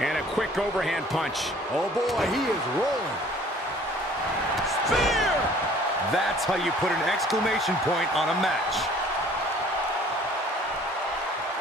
And a quick overhand punch. Oh, boy, he is rolling. Spear! That's how you put an exclamation point on a match.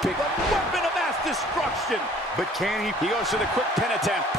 Big weapon of mass destruction. But can he? He goes for the quick pin attempt.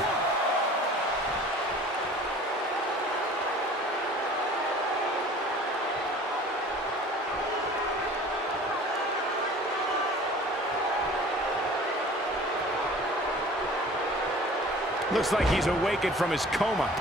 Looks like he's awakened from his coma.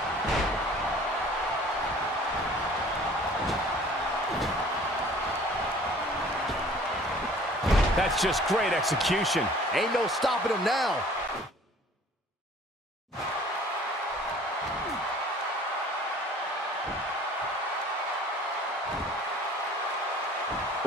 That's just great execution. Ain't no stopping him now.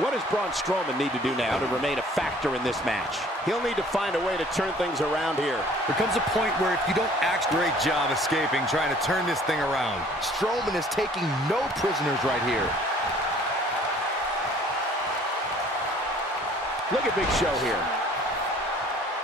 What does Braun Strowman need to do now to remain a factor in this match? He'll need to find a way to turn things around here. There comes a point where if you don't act great job escaping, trying to turn this thing around. Strowman is taking no prisoners right here. Look at Big Show here.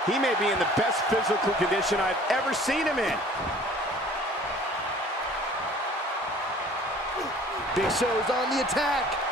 He may be in the best physical condition I've ever seen him in. Big Show's on the attack.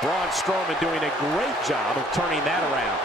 Braun Strowman doing a great job of turning that around.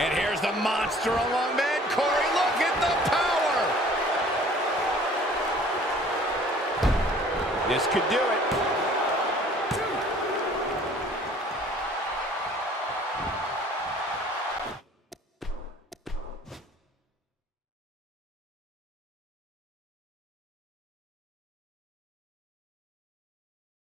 And here's the monster among men. Corey, look at the power. This could do it.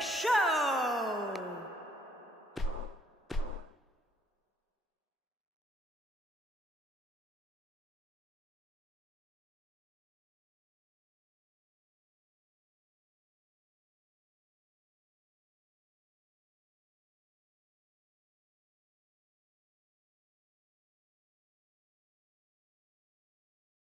Show.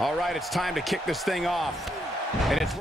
All right, it's time to kick this thing off. And it's...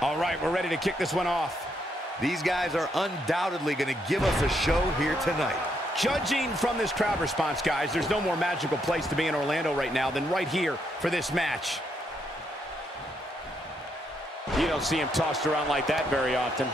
All right, we're ready to kick this one off. These guys are undoubtedly going to give us a show here tonight. Judging from this crowd response, guys, there's no more magical place to be in Orlando right now than right here for this match. You don't see him tossed around like that very often.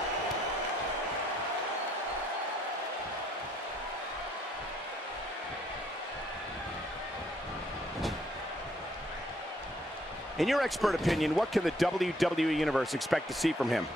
In your expert opinion, what can the WWE Universe expect to see from him?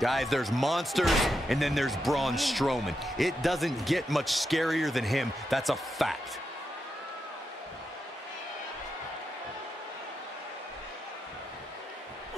Guys, there's monsters, and then there's Braun Strowman. It doesn't get much scarier than him. That's a fact.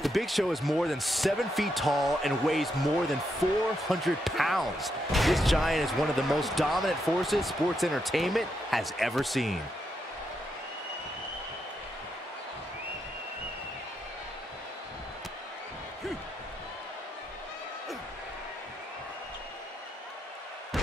The Big Show is more than seven feet tall and weighs more than 400 pounds. This giant is one of the most dominant forces sports entertainment has ever seen.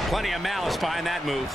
Plenty of malice behind that move.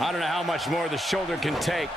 I don't know how much more the shoulder can take.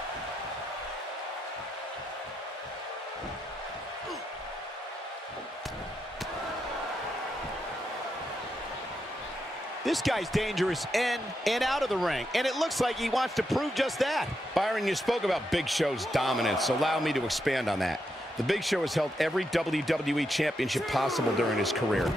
This guy's dangerous in and out of the ring, and it looks like he wants to prove just that. Byron, you spoke about Big Show's dominance. Allow me to expand on that. The Big Show has held every WWE championship possible during his career.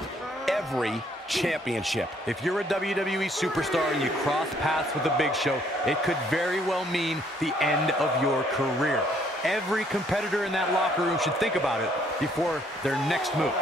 Every championship. If you're a WWE superstar and you cross paths with the Big Show, it could very well mean the end of your career. Every competitor in that locker room should think about it before their next move.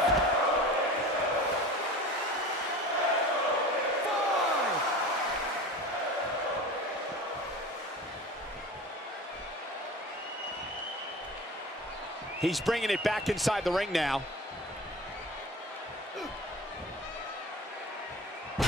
He's bringing it back inside the ring now.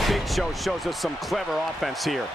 Big Show shows us some clever offense here.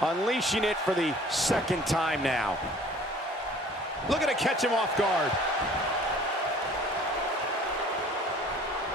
Unleashing it for the second time now. Looking to catch him off guard.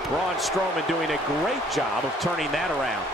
Braun Strowman doing a great job of turning that around.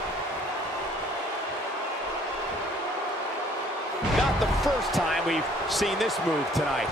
Not the first time we've seen this move tonight.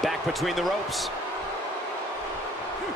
Back between the ropes. Hmm.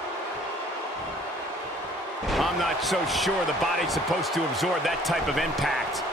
I'm not so sure the body's supposed to absorb that type of impact.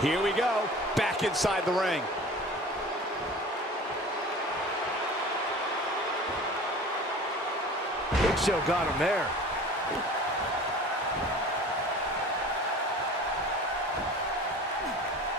Here we go. Back inside the ring. Big Show got him there.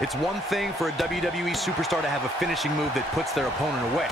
It's one thing for a WWE superstar to have a finishing move that puts their opponent away.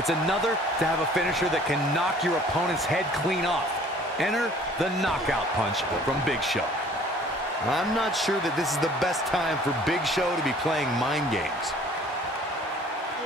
It's another to have a finisher that can knock your opponent's head clean off. Enter the knockout punch from Big Show. I'm not sure that this is the best time for Big Show to be playing mind games.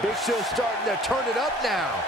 Big Show's starting to turn it up now.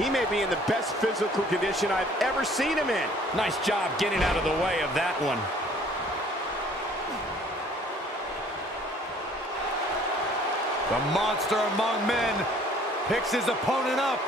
He may be in the best physical condition I've ever seen him in. Nice job getting out of the way of that one. The monster among men picks his opponent up.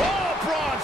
Oh, Braun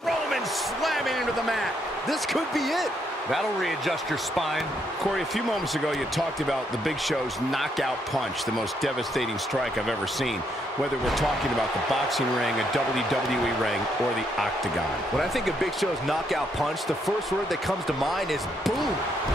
Strowman slamming into the mat. This could be it. That'll readjust your spine. Corey, a few moments ago, you talked about the Big Show's knockout punch, the most devastating strike I've ever seen. Whether we're talking about the boxing ring, a WWE ring, or the octagon. When I think of Big Show's knockout punch, the first word that comes to mind is boom.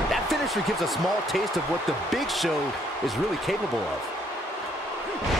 That finisher gives a small taste of what the Big Show is really capable of.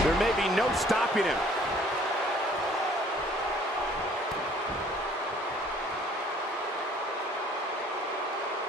There may be no stopping him.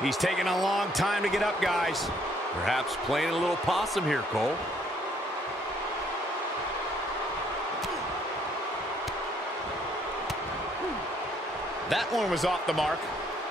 He's taking a long time to get up, guys. Perhaps playing a little possum here, Cole. That one was off the mark.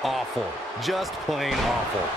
Awful. Just plain awful.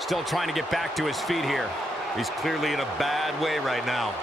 Still trying to get back to his feet here. He's clearly in a bad way right now.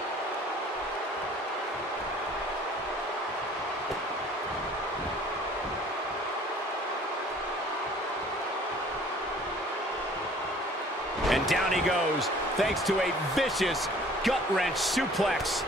Down he goes, thanks to a vicious gut-wrench suplex.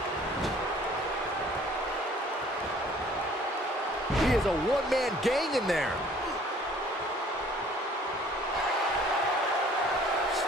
He is a one-man gang in there.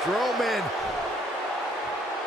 Strowman.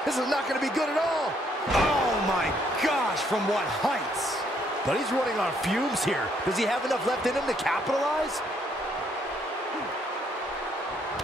This is not going to be good at all. Oh my gosh, from what heights? But he's running on fumes here. Does he have enough left in him to capitalize?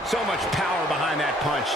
So much power behind that punch.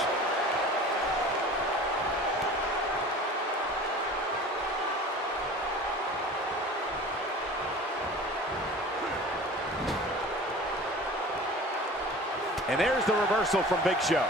And there's the reversal from Big Show.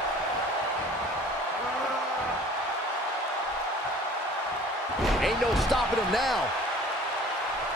Ain't no stopping him now.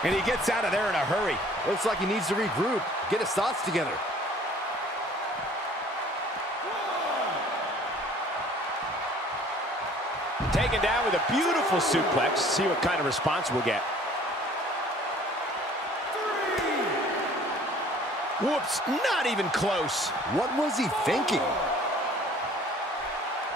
And he gets out of there in a hurry. Looks like he needs to regroup, get his thoughts together. With a beautiful suplex. See what kind of response we'll get. Whoops, not even close. What was he thinking?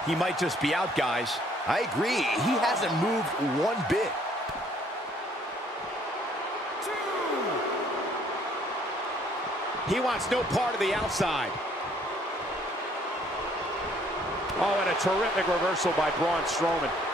He might just be out, guys. I agree. He hasn't moved one bit. He wants no part of the outside. Oh, and a terrific reversal by Braun Strowman.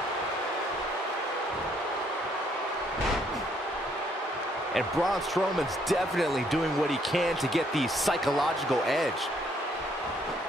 And Braun Strowman's definitely doing what he can to get the psychological edge.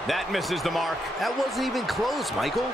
That misses the mark. That wasn't even close, Michael.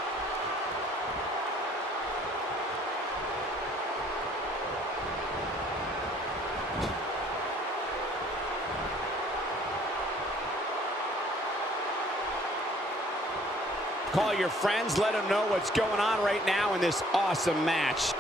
Call your friends, let them know what's going on right now in this awesome match.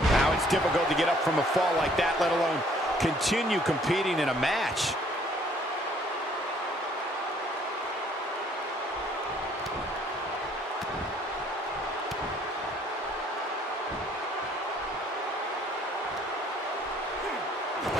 Now it's difficult to get up from a fall like that, let alone continue competing in a match.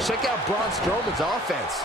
Check out Braun Strowman's offense.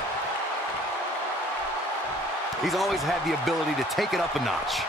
He's always had the ability to take it up a notch.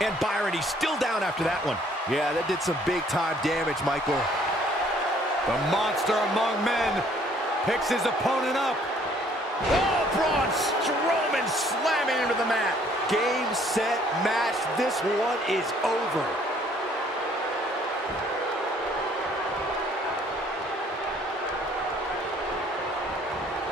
And Byron, he's still down after that one. Yeah, that did some big-time damage, Michael. The monster among men picks his opponent up. Oh, Braun Strowman slamming into the mat. Game, set, match. This one is over.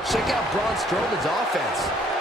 Check out Braun Strowman's offense.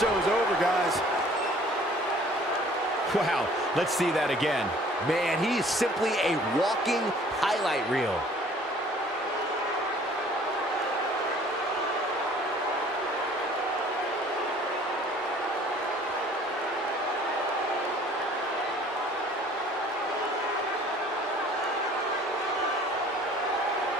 Looks show is over, guys. Wow, let's see that again. Man, he is simply a walking highlight reel.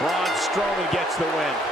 Braun Strowman gets the win.